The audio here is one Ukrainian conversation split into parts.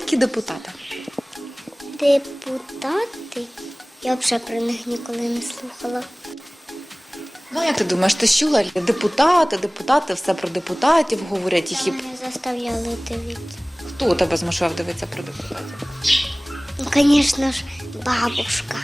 такі депутати? Депутати? Я вже про них ніколи не слухала. Ну, як ти думаєш, ти чула? Депутати, депутати, все про депутатів говорять, їх і Мене заставляли дивитися. хто тебе змушував дивитися про депутатів? Ну, звісно ж, бабушка.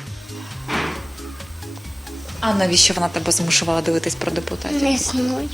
А навіщо вона тебе змушувала дивитись про депутатів? Не знаю.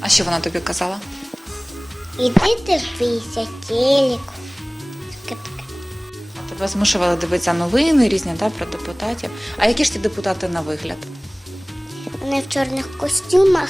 А що вона тобі казала? Іди дивися, телек. Тебе змушували дивитися новини різні да, про депутатів. А які ж ті депутати на вигляд? Вони в чорних костюмах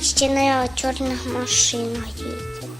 і ще на чорних машинах їздять.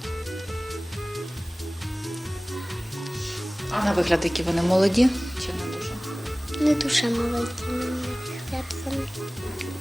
А на вигляд, які вони молоді чи не дуже? Не дуже молоді на вигляд вони.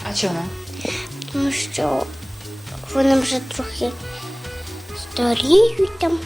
А чому? Тому що вони вже трохи старіють там.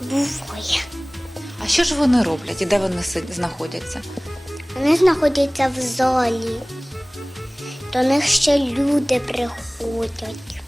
Буває. А що ж вони роблять і де вони знаходяться? Вони знаходяться в залі. До них ще люди приходять.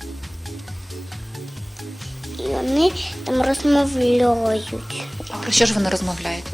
І вони там розмовляють. А про що ж вони розмовляють?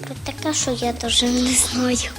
Про таке, що я теж не знаю.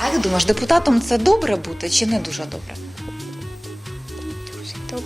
А як думаєш, депутатом це добре бути чи не дуже добре?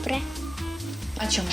Добре. А чому?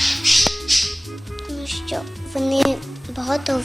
Тому що вони багато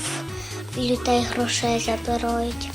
в людей грошей забирають.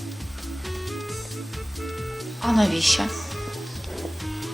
А навіщо?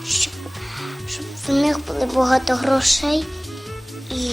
Щоб, щоб в них було багато грошей і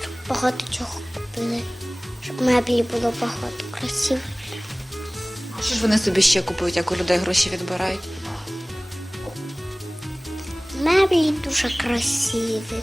щоб багато чого купили. Щоб меблі було багато красиво. А що ж вони собі ще купують, як у людей гроші відбирають? Меблі дуже красиві.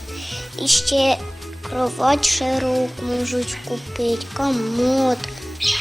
І ще кровать широку можуть купити, комод.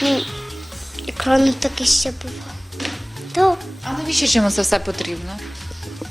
Ну, екрани таке ще. То А навіщо ж йому це все потрібно?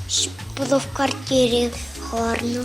щоб було в квартирі гарно.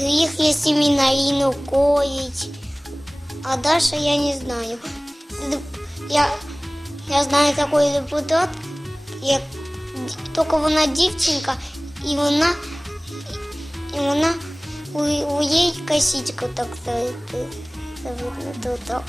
Їх є семінарійно коїть, а далі я не знаю. Я, я знаю такий депутат, як тільки вона дівчинка, і вона, і вона у, у їй косичка так стоїть. Це видно то так.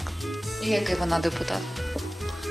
І який вона депутат?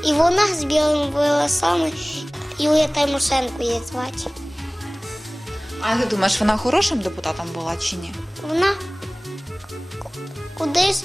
І вона з білими волосами, і у Тимошенко її звати. А як думаєш, вона хорошим депутатом була чи ні? Вона кудись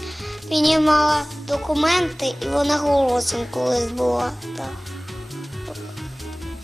піднімала документи, і вона голосом колись була. Так.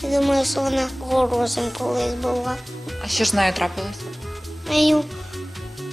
Я думаю, що вона голосом колись була. А що ж з нею трапилось? Нею.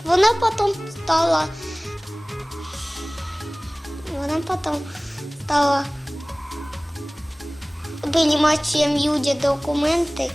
Вона потім стала. Вона потім стала всім людям документи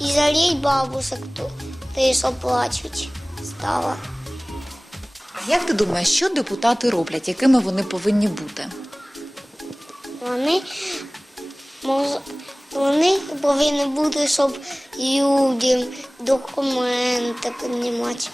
і жаліть бабусек, то, то що плачуть. Стала. А як ти думаєш, що депутати роблять, якими вони повинні бути? Вони, вони повинні бути, щоб людям документи піднімати.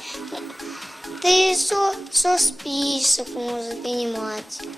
Ти що, що список може піднімати.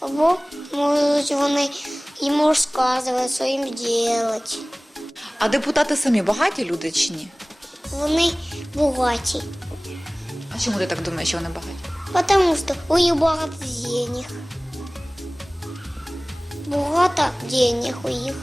Або можуть вони їм розказувати, що їм робити. А депутати самі багаті люди чи ні? Вони багаті, А чому ти так думаєш, що вони багаті? тому що у них багато денег. Багато денег у них.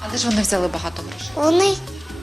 А де ж вони взяли багато грошей? Вони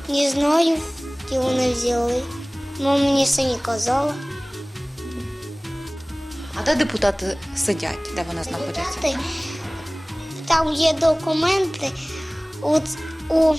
не знаю, де вони взяли. Мама мені це не казала. А де депутати сидять, де вони знаходяться? Депутати, Там є документи у, у,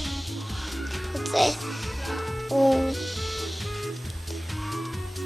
це, у,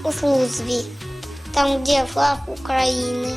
у службі. Там, де флаг України.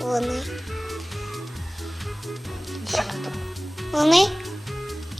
Вони. Вони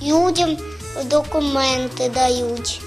людям документи дають.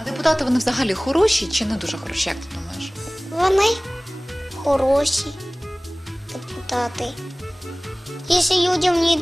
А депутати вони взагалі хороші чи не дуже хороші, як ти думаєш? Вони хороші депутати. Якщо людям не,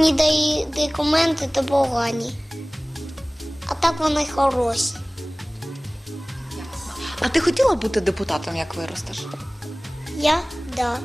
не дають документи, то погані. А так вони хороші. А ти хотіла бути депутатом, як виростеш? Я да.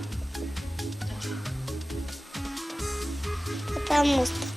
Потому что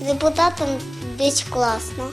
Депутатом десь класно.